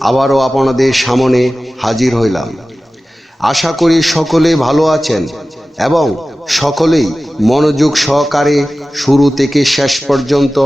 আবারও আপনাদের সামনে হাজির হইলাম। আশা করি সকলে ভালো আছেন এবং সকলেই মনোযোগ সহকারে শুরু থেকে শেষ পর্যন্ত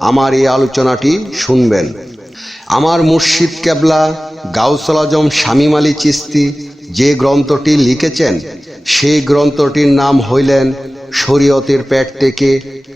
আমার এই আলোচনাটি শুনবেন। আমার মুর্শিদ কেবলা গাউসল আজম শামীম আলী চিস্তি যে গ্রন্থটি লিখেছেন, সেই গ্রন্থটির নাম হইলেন শরীয়তের পেট থেকে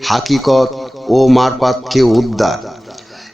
হাকিকত ও মারপাতকে উদ্ধার।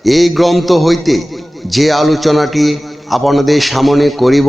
এই গ্রন্থ হইতে যে আলোচনাটি আপনাদের সামনে করিব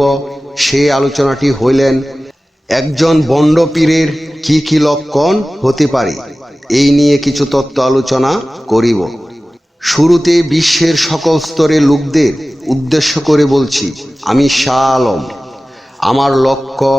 সেই আলোচনাটি হইলেন, একজন বন্ড পীরের কি কি লক্ষণ হতে পারে? এই নিয়ে কিছু তত্ত্ব আলোচনা করিব। শুরুতে বিশ্বের সকল স্তরের লোকদের উদ্দেশ্য করে বলছি, আমি শাহ আলম। আমার লক্ষ্য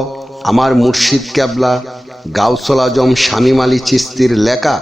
আমার মুর্শিদ ক্যাবলা গাউসল আজম শামীম আলী চিস্তির লেখা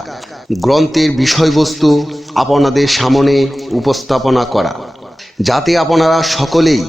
গ্রন্থের বিষয়বস্তু আপনাদের সামনে উপস্থাপনা করা। যাতে আপনারা সকলেই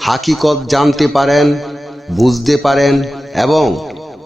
হাকিকত জানতে পারেন, বুঝতে পারেন এবং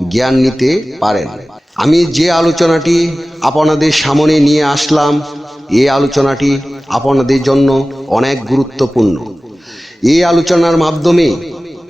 জ্ঞান নিতে পারেন। আমি যে আলোচনাটি আপনাদের সামনে নিয়ে আসলাম এই আলোচনাটি আপনাদের জন্য অনেক গুরুত্বপূর্ণ। এই আলোচনার মাধ্যমে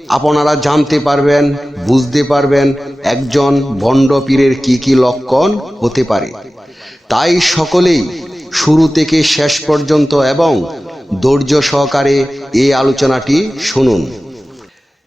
আপনারা জানতে পারবেন, বুঝতে পারবেন একজন ভণ্ড পীরের কী কী লক্ষণ হতে পারে। তাই সকলেই শুরু থেকে শেষ পর্যন্ত এবং ধৈর্য সহকারে এই আলোচনাটি শুনুন।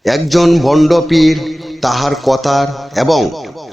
একজন ভণ্ড পীর তাহার কথার এবং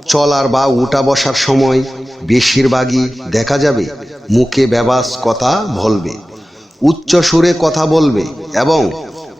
চলার বা উঠা বসার সময় বেশিরভাগই দেখা যাবে মুখে ব্যাবাস কথা বলবে, উচ্চ সুরে কথা বলবে এবং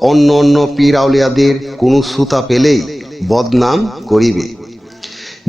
অন্য অন্য পীর আউলিয়াদের কোনো সুতা পেলেই বদনাম করিবে।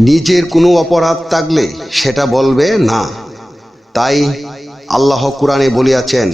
নিজের কোনো অপরাধ থাকলে সেটা বলবে না। তাই আল্লাহ কোরআনে বলিয়াছেন,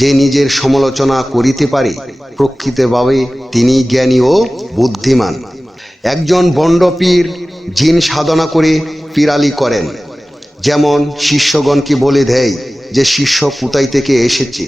যে নিজের সমালোচনা করিতে পারে, প্রকৃতভাবে তিনি জ্ঞানী ও বুদ্ধিমান। একজন বন্ডপীর জিন সাধনা করে পিরালি করেন। যেমন শিষ্যগণকে বলে দেয় যে শিষ্য কুতাই থেকে এসেছে,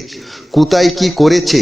কুতাই কি করেছে?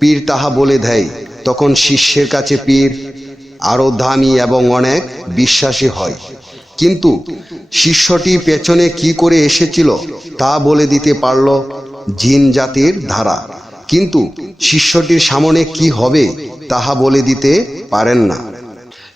পীর তাহা বলে দেয়। তখন শিষ্যের কাছে পীর আরও দামি এবং অনেক বিশ্বাসী হয়। কিন্তু শিষ্যটি পেছনে কি করে এসেছিল তা বলে দিতে পারল জিন জাতির ধারা। কিন্তু শিষ্যটির সামনে কি হবে তাহা বলে দিতে পারেন না।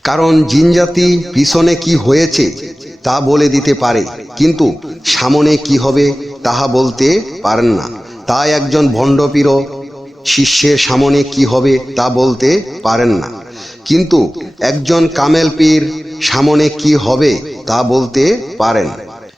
কারণ জিনজাতি পিছনে কি হয়েছে তা বলে দিতে পারে, কিন্তু সামনে কি হবে তাহা বলতে পারেন না। তাই একজন ভণ্ডপীরও শিষ্যের সামনে কি হবে তা বলতে পারেন না। কিন্তু একজন কামেল পীর সামনে কি হবে তা বলতে পারেন।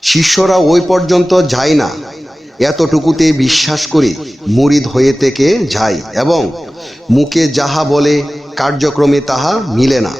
শিষ্যরা ওই পর্যন্ত যায় না। এতটুকুতে বিশ্বাস করে মুরিদ হয়ে থেকে যায় এবং মুখে যাহা বলে কার্যক্রমে তাহা মিলে না।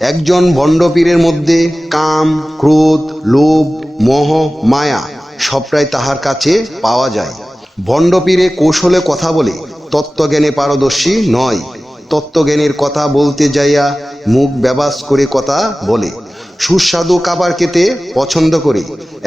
একজন ভণ্ডপীরের মধ্যে কাম, ক্রোধ, লোভ, মোহ, মায়া সবটাই তাহার কাছে পাওয়া যায়। ভণ্ডপীরে কৌশলে কথা বলে তত্ত্বজ্ঞানে পারদর্শী নয়। তত্ত্বজ্ঞানের কথা বলতে যাইয়া মুখ ব্যাবাস করে কথা বলে। সুস্বাদু খাবার খেতে পছন্দ করে।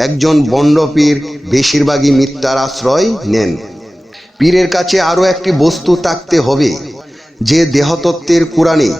একজন বন্ডপীর বেশিরভাগই মিথ্যার আশ্রয় নেন। পীরের কাছে আরও একটি বস্তু থাকতে হবে, যে দেহতত্ত্বের কোরআনে,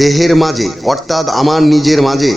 দেহের মাঝে, অর্থাৎ আমার নিজের মাঝে,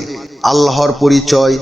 আল্লাহর পরিচয়,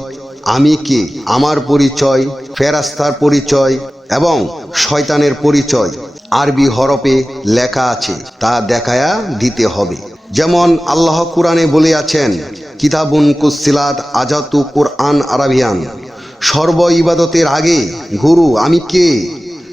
আমি কে, আমার পরিচয়, ফেরাস্তার পরিচয় এবং শয়তানের পরিচয় আরবি হরফে লেখা আছে, তা দেখায়া দিতে হবে। যেমন আল্লাহ কোরআনে বলে আছেন কিতাবুন কুসিলাত আজাতু কোরআন আরাবিয়ান। সর্ব ইবাদতের আগে, গুরু, আমি কে?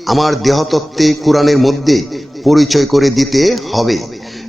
আমার দেহতত্ত্বে কোরআনের মধ্যে পরিচয় করে দিতে হবে।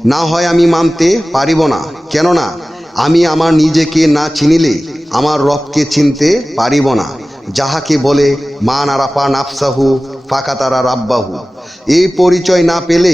না হয় আমি মানতে পারিব না। কেননা, আমি আমার নিজেকে না চিনিলে আমার রবকে চিনতে পারিব না। যাহাকে বলে মা নারাপা নাফসাহু ফাঁকাতারা রাব্বাহু। এই পরিচয় না পেলে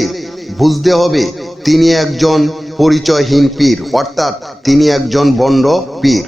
বুঝতে হবে তিনি একজন পরিচয়হীন পীর, অর্থাৎ তিনি একজন বন্ড পীর।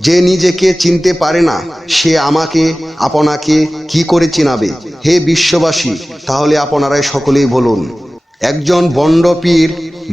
যে নিজেকে চিনতে পারে না, সে আমাকে, আপনাকে কি করে চিনাবে? হে বিশ্ববাসী, তাহলে আপনারাই সকলেই বলুন। একজন বন্ড পীর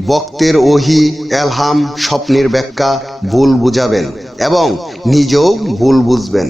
বক্তের ওহি, এলহাম, স্বপ্নের ব্যাখ্যা ভুল বুঝাবেন এবং নিজেও ভুল বুঝবেন।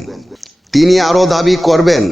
তিনি আরও দাবি করবেন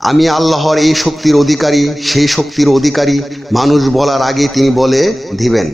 আমি আল্লাহর এই শক্তির অধিকারী, সেই শক্তির অধিকারী মানুষ বলার আগে তিনি বলে দিবেন।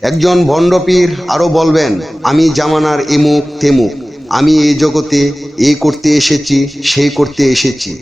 একজন ভণ্ডপীর আরও বলবেন, আমি জামানার এমুক তেমুক আমি এই জগতে এই করতে এসেছি, সেই করতে এসেছি।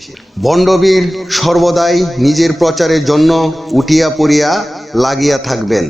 ভণ্ডবীর সর্বদাই নিজের প্রচারের জন্য উঠিয়া পড়িয়া লাগিয়া থাকবেন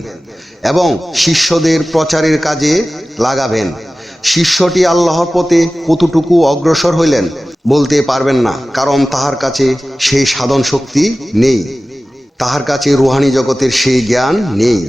এবং শিষ্যদের প্রচারের কাজে লাগাবেন। শিষ্যটি আল্লাহর পথে কতটুকু অগ্রসর হইলেন বলতে পারবেন না, কারণ তাহার কাছে সেই সাধন শক্তি নেই। তাহার কাছে রুহানি জগতের সেই জ্ঞান নেই।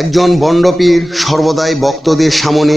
একজন বন্ডপীর সর্বদাই ভক্তদের সামনে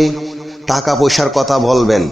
টাকা পয়সার কথা বলবেন,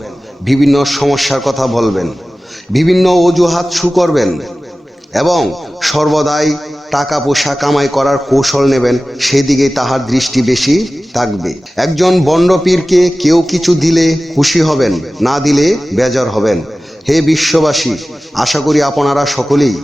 বিভিন্ন সমস্যার কথা বলবেন, বিভিন্ন অজুহাত শু করবেন এবং সর্বদাই টাকা পয়সা কামাই করার কৌশল নেবেন, সেদিকে তাহার দৃষ্টি বেশি থাকবে। একজন বন্ডপীরকে কেউ কিছু দিলে খুশি হবেন, না দিলে বেজার হবেন। হে বিশ্ববাসী, আশা করি আপনারা সকলেই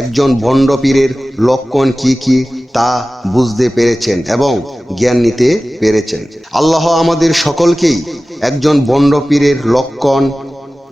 একজন ভণ্ডপীরের লক্ষণ কি কি তা বুঝতে পেরেছেন এবং জ্ঞান নিতে পেরেছেন। আল্লাহ আমাদের সকলকেই একজন ভণ্ডপীরের লক্ষণ,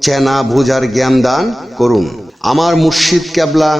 চেনা বোঝার জ্ঞান দান করুন। আমার মুর্শিদ ক্যাবলা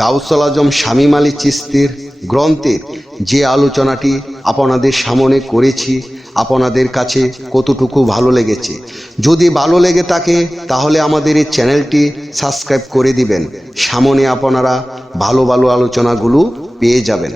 গাউসল আজম শামীম আলী চিস্তির গ্রন্থের যে আলোচনাটি আপনাদের সামনে করেছি, আপনাদের কাছে কতটুকু ভালো লেগেছে। যদি ভালো লেগে থাকে, তাহলে আমাদের এই চ্যানেলটি সাবস্ক্রাইব করে দিবেন। সামনে আপনারা ভালো ভালো আলোচনাগুলো পেয়ে যাবেন।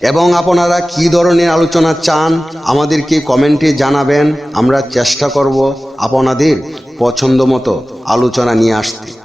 এবং আপনারা কি ধরনের আলোচনা চান, আমাদেরকে কমেন্টে জানাবেন। আমরা চেষ্টা করব আপনাদের পছন্দ মতো আলোচনা নিয়ে আসতে।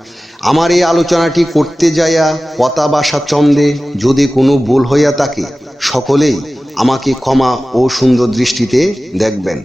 আমার এই আলোচনাটি করতে যাইয়া কথা বাসা চন্দে, যদি কোনো ভুল হইয়া থাকে, সকলেই আমাকে ক্ষমা ও সুন্দর দৃষ্টিতে দেখবেন।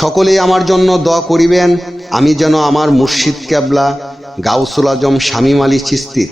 সকলেই আমার জন্য দোয়া করিবেন, আমি যেন আমার মুর্শিদ ক্যাবলা, গাউসুল আজম শামীম আলী চিস্তির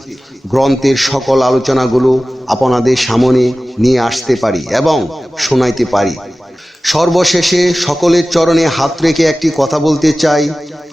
গ্রন্থের সকল আলোচনাগুলো আপনাদের সামনে নিয়ে আসতে পারি এবং শোনাইতে পারি। সর্বশেষে সকলের চরণে হাত রেখে একটি কথা বলতে চাই।